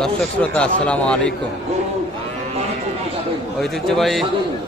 দর্শক শ্রোতা, আসসালামু আলাইকুম। ঐতিহ্যবাহী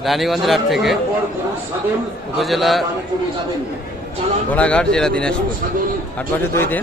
রানীগঞ্জের হাট থেকে উপজেলা ঘোড়াঘাট, জেলা দিনাজপুর। হাট মাসে দুই দিন।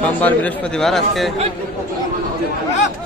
সোমবার, বৃহস্পতিবার, আজকে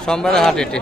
সোমবারের হাট এটি।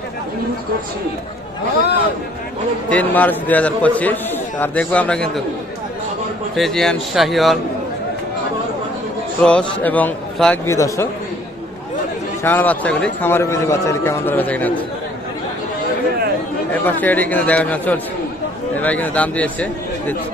তিন মার্চ দুই হাজার পঁচিশ। আর দেখব আমরা কিন্তু ফ্রেজিয়ান শাহিওয়াল ক্রস এবং ফ্লাগ বি দর্শক। সামার বাচ্চাগুলি, খামার উপযোগী বাচ্চাগুলি কেমন ধরে বেচা কিনা হচ্ছে। এর পাশে এটি কিন্তু দেখাশোনা চলছে। এবার কিন্তু দাম দিয়েছে, দিচ্ছে।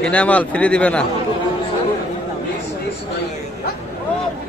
কিনা মাল ফ্রি দিবে না।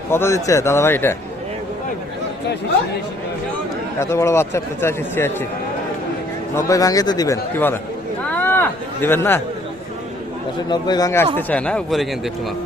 কত দিচ্ছে দাদা ভাই এটা? এত বড় বাচ্চা পঁচাশি ছিয়াশি নব্বই ভাঙে তো দিবেন, কি বলেন দিবেন না? আসলে নব্বই ভাঙে আসতে চায় না, উপরে কিন্তু একটু মাল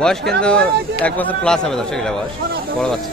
বয়স কিন্তু এক বছর প্লাস হবে দর্শক, এটা বয়স। বড় বাচ্চা।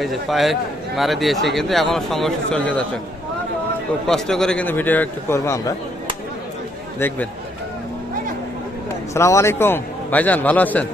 এই যে পায়ে মারে দিয়েছে কিন্তু এখনও সংঘর্ষ চলছে দর্শক। খুব কষ্ট করে কিন্তু ভিডিও একটু করব আমরা। দেখবেন। সালাম আলাইকুম। ভাইজান, ভালো আছেন?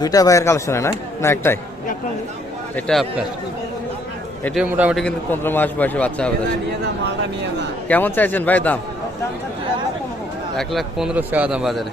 দুইটা ভাইয়ের কালেকশন না? না, একটাই? এটা আপনার। এটিও মোটামুটি কিন্তু পনেরো মাস বয়সে বাচ্চা হবে। কেমন চাইছেন ভাই দাম? এক লাখ পনেরো চাওয়া দাম বাজারে।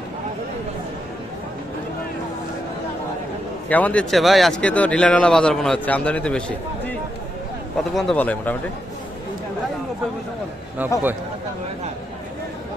কেমন দিচ্ছে ভাই? আজকে তো ঢিলা ঢালা বাজার মনে হচ্ছে, আমদানি তো বেশি। কত পর্যন্ত বলে মোটামুটি? নব্বই।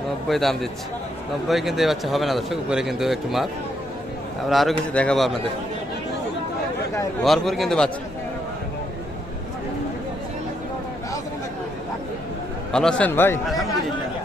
নব্বই দাম দিচ্ছে। নব্বই কিন্তু এই বাচ্চা হবে না দর্শক উপরে কিন্তু একটু মাপ। আমরা আরও কিছু দেখাবো আপনাদের। ভরপুর কিন্তু বাচ্চা। ভালো আছেন ভাই?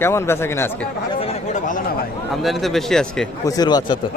কেমন বেচা কিনা আজকে? বাগানে খুব একটা ভালো না ভাই। আমদানি তো বেশি আজকে প্রচুর বাচ্চা তো।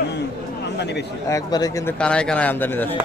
একবারে কিন্তু কানায় কানায় আমদানি যাচ্ছে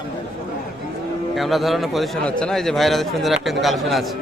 ক্যামেরা ধরনের পজিশন হচ্ছে না এই যে ভাইরা সুন্দর একটা কিন্তু কালেকশন আছে।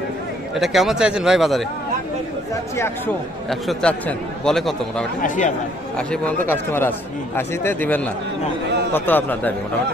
এটা কেমন চাইছেন ভাই বাজারে? একশো। চাচ্ছেন? বলে কত মোটামুটি? আশি পর্যন্ত কাস্টমার আছে। আশিতে দিবেন না? কত আপনার দাবি মোটামুটি?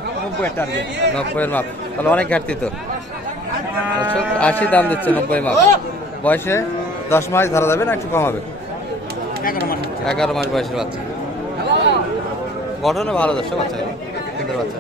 নব্বইয়ের মাপ তাহলে অনেক ঘাটতি তো। আশি দাম দিচ্ছে নব্বই মাপ বয়সে দশ মাস ধরা যাবে না একটু কম হবে? এগারো মাস বয়সের বাচ্চা। গঠনও ভালো দর্শক বাচ্চা সুন্দর বাচ্চা।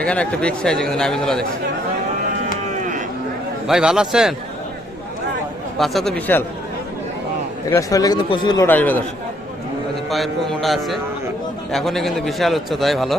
এখানে একটা বিগ সাইজ কিন্তু নাবিজলা দেখছি। ভাই, ভালো আছেন? বাচ্চা তো বিশাল। এগুলা শরীরে কিন্তু প্রচুর লোড আসবে দর্শক। পায়ের খুব মোটা আছে, এখনই কিন্তু বিশাল উচ্চতায় ভালো।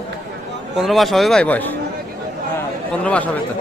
পনেরো মাস হবে ভাই বয়স? পনেরো মাস হবে তো।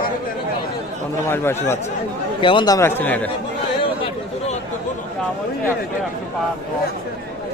পনেরো মাস বয়সে বাচ্চা। কেমন দাম রাখছেন এটা?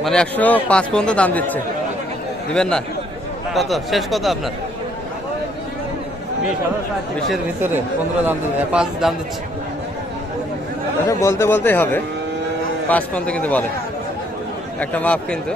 মানে একশো পাঁচ পর্যন্ত দাম দিচ্ছে। দিবেন না? কত? শেষ কত আপনার? বিশের ভিতরে, পনেরো দাম দিচ্ছে পাঁচ দাম দিচ্ছে। আচ্ছা বলতে বলতেই হবে, পাঁচ পর্যন্ত কিন্তু বলে। একটা মাপ কিন্তু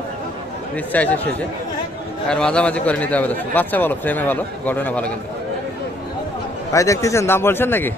নিশ্চয় এসে শেষে আর মাঝামাঝি করে নিতে হবে দর্শক। বাচ্চা ভালো ফ্রেমে ভালো ঘটনা ভালো কিন্তু। ভাই, দেখতেছেন? দাম বলছেন নাকি?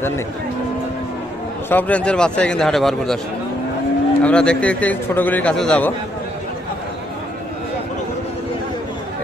দেননি। সব রেঞ্জের বাচ্চাই কিন্তু হাটে ভরপুর দর্শক। আমরা দেখতে দেখতে ছোটোগুলির কাছে যাব।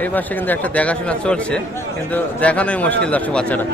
এই পাশে কিন্তু একটা দেখাশোনা চলছে, কিন্তু দেখানোই মুশকিল দর্শক বাচ্চাটা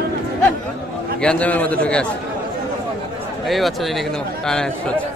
গ্যাঞ্জামের মধ্যে ঢুকে আছে। এই বাচ্চাটা নিয়ে কিন্তু টানা চলছে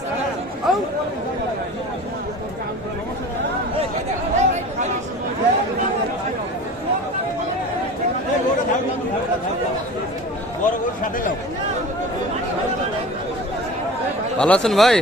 ভালো আছেন ভাই?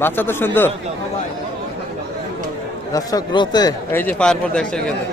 বাচ্চা তো সুন্দর। দর্শক গ্রোথে এই যে পায়ের পর দেখছেন কিন্তু।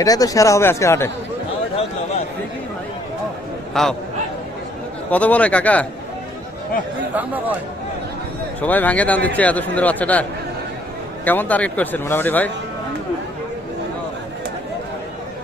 এটাই তো সেরা হবে আজকে হাটে। খাও কত বলে কাকা? সবাই ভাঙে দাম দিচ্ছে এত সুন্দর বাচ্চাটা। কেমন টার্গেট করছেন মোটামুটি ভাই?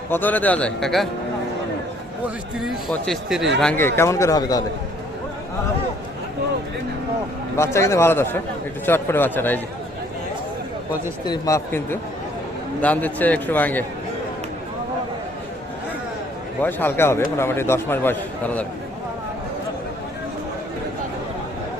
কত হলে দেওয়া যায় কাকা? পঁচিশ তিরিশ। ভাঙ্গে কেমন করে হবে তাহলে? বাচ্চা কিন্তু ভালো দর্শক, একটু চট করে বাচ্চাটা, এই যে। পঁচিশ তিরিশ মাপ কিন্তু। দাম দিচ্ছে একশো ভাঙ্গে বয়স হালকা হবে, মোটামুটি দশ মাস বয়স ধরা যাবে।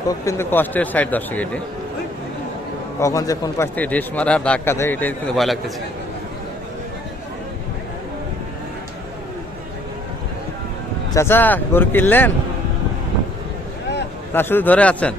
খুব কিন্তু কষ্টের সাইড দর্শক এটি। কখন যে কোন পাশ থেকে ঢেস মারা ধাক্কা দেয়, এটাই কিন্তু ভয় লাগতেছে। চাচা, গরু কিনলেন? না, শুধু ধরে আছেন?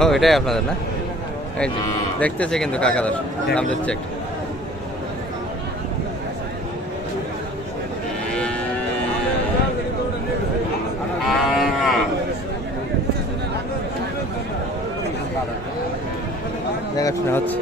ও, এটাই আপনাদের, না? এই যে দেখতেছে কিন্তু কাকা দর্শক দাম দিচ্ছে একটা। দেখাশোনা হচ্ছে।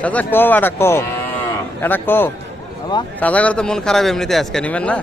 চাচা ক এটা ক। এটা ক। চাচা করে তো মন খারাপ এমনিতে আজকে নিবেন না?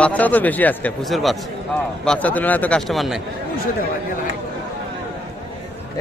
বাচ্চাও তো বেশি আজকে প্রচুর বাচ্চা। বাচ্চা তুলনায় তো কাস্টমার নাই।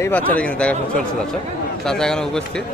এই বাচ্চাটা কিন্তু দেখাশোনা চলছে চাচা। চাচা এখানে উপস্থিত।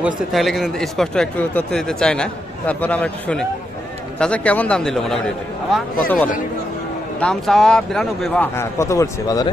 উপস্থিত থাকলে কিন্তু স্পষ্ট একটু তথ্য দিতে চাই না। তারপর আমরা একটু শুনি। চাচা কেমন দাম দিল মোটামুটি এটা? কত বলে? দাম চাওয়া বিরানব্বই বা। হ্যাঁ কত বলছে বাজারে?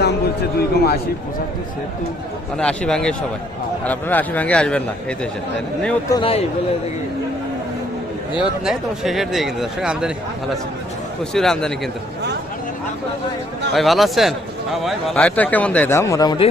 দাম বলছে দুই কম আশি পঁচাত্তর সত্তর মানে আশি ভাঙে সবাই। আর আপনারা আশি ভাঙে আসবেন না এই তো হিসাব তাই না? নেই তো নাই বলে দেখি। নিয়ত নেই তো শেষের দিকে কিন্তু দর্শক আমদানি ভালো আছে। প্রচুর আমদানি কিন্তু। ভাই ভালো আছেন? হ্যাঁ কেমন দেয় দাম মোটামুটি?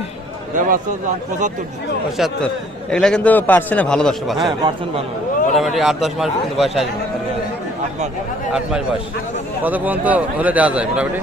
পঁচাত্তর এগুলা কিন্তু পার্সেন্টে ভালো দর্শক আছে। হ্যাঁ মোটামুটি আট দশ মাস কিন্তু বয়স আসবে। আট মাস। বয়স। কত পর্যন্ত হলে দেওয়া যায় মোটামুটি?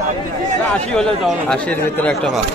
আশি হলে আশির ভিতরে একটা মাপ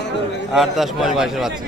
আট দশ মাস বয়সের বাচ্চা।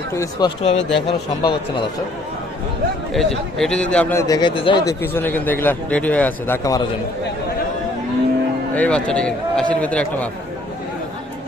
একটু স্পষ্টভাবে দেখানো সম্ভব হচ্ছে না দর্শক। এই যে এটি যদি আপনাদের দেখাইতে যাই যে পিছনে কিন্তু এগুলা রেডি হয়ে আছে ধাক্কা মারার জন্য। এই বাচ্চাটি কিন্তু। আশির ভিতরে একটা মাপ।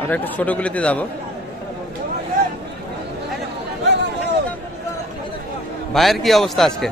আমরা একটু ছোটগুলিতে যাব। ভাইয়ের কি অবস্থা আজকে?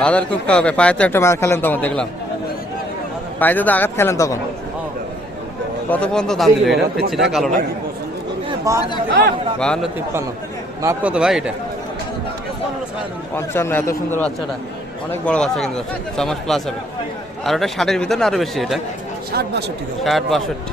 বাজার খুব খুব খাওয়াবে পায়ে তো একটা মার খেলেন তখন দেখলাম। পায়েতে তো আঘাত খেলেন তখন। কত পর্যন্ত দাম দিল এটা? পেছি না কালো না? বাহান্ন তিপ্পান্ন। মাপ কত ভাই এটা? পঞ্চান্ন এত সুন্দর বাচ্চাটা। অনেক বড় বাচ্চা কিন্তু ছ মাস প্লাস হবে। আর ওটা ষাটের ভিতর না আরও বেশি এটা? ষাট বাষট্টি ষাট বাষট্টি।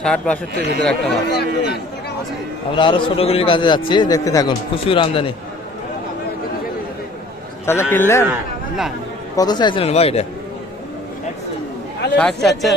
ষাট বাষট্টির ভিতরে একটা মাপ আমরা আরও ছোটগুলির কাছে যাচ্ছি। দেখতে থাকুন প্রচুর আমদানি। চাচা কিনলেন? না। কত চাইছিলেন ভাই এটা? ষাট চাচ্ছেন?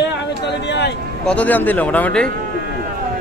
কত দাম দিল মোটামুটি?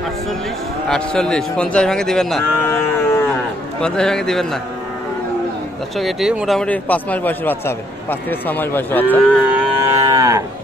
আটচল্লিশ। আটচল্লিশ। পঞ্চাশ ভাঙে দিবেন না। পঞ্চাশ ভাঙে দিবেন না? দর্শক, এটি মোটামুটি পাঁচ মাস বয়সের বাচ্চা হবে। পাঁচ থেকে ছ মাস বয়সের বাচ্চা।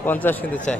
পঞ্চাশ কিন্তু চাই।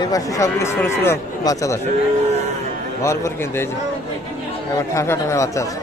এই পাশে সবগুলি ছোট ছোট বাচ্চা দর্শক। ভরপুর কিন্তু এই যে। এবার ঠাসা ঠাসা বাচ্চা আছে।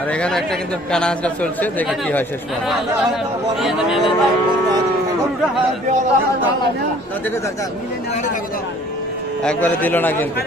আর এখানে একটা কিন্তু টানা হাঁচড়া চলছে, দেখি কি হয় শেষ একবারে দিল না কিন্তু।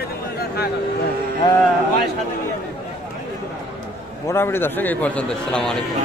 মোটামুটি দর্শক এই পর্যন্ত। আসসালামু আলাইকুম।